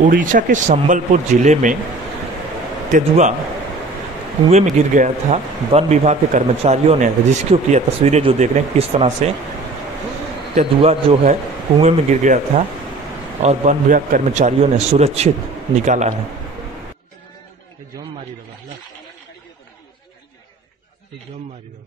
उड़ीसा के संबलपुर जिले में तेंदुआ कुएं में गिर गया था वन विभाग के कर्मचारियों ने रेस्क्यू किया तस्वीरें जो देख रहे हैं किस तरह से तेंदुआ जो है कुएं में गिर गया था और वन विभाग कर्मचारियों ने सुरक्षित निकाला है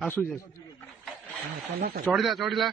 हाँ, चोड़ी ला, चौड़ीला चौड़ीला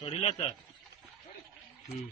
चौड़ीला सर हम्म।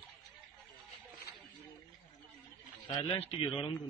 ಸೈಲೆನ್ಸ್ ಟಿಗೆ ರೋಣಂದು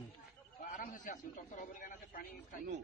ಆರಾಮ ಸೆ ಆಸು ಟಕ್ಕರ ಹೋಗಲಿ ಏನತೆ ಪಾನಿ ಕಣ್ಣು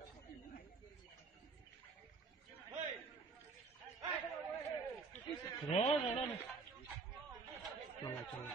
ರೋ ರೋಣ ಚಲೋ ಚಲೋ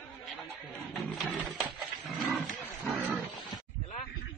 ಎಲ್ಲ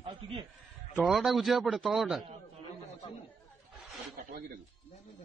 ಆ ತುಗೆ ತಳಟ ಗುಜಿಯಾ ಪಡೆ ತಳಟ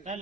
हाँ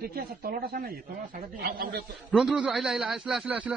ठीक है सर तलोटा सा नहीं तो साढ़े रुंद रुंद आइला आइला आइला आइला आइला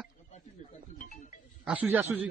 ଆସୁଛି ଆସୁଛି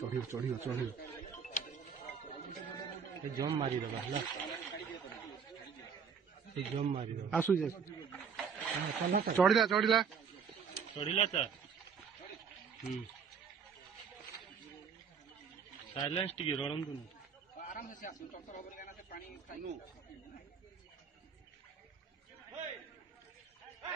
ଚଢିବ ଚଢିବ ଚଢିବ ଏ ଜମ୍ ମାରିଦେବା ହେଲା ଏ ଜମ୍ ମାରିଦେବା ଆସୁଛି ଆସୁଛି ଚଢିଲା ଚଢିଲା ଚଢିଲା ସାର୍ ହୁଁ ସାଇଲେନ୍ସ ଟିକେ ରଡ଼ନ୍ତୁନି ଆରାମସେ ଆସୁ ଡକ୍ଟର ହବନି କାହିଁକିନା ପାଣି ଖାଇନୁ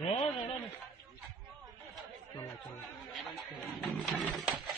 ରଡ଼ ରଡ଼ activated.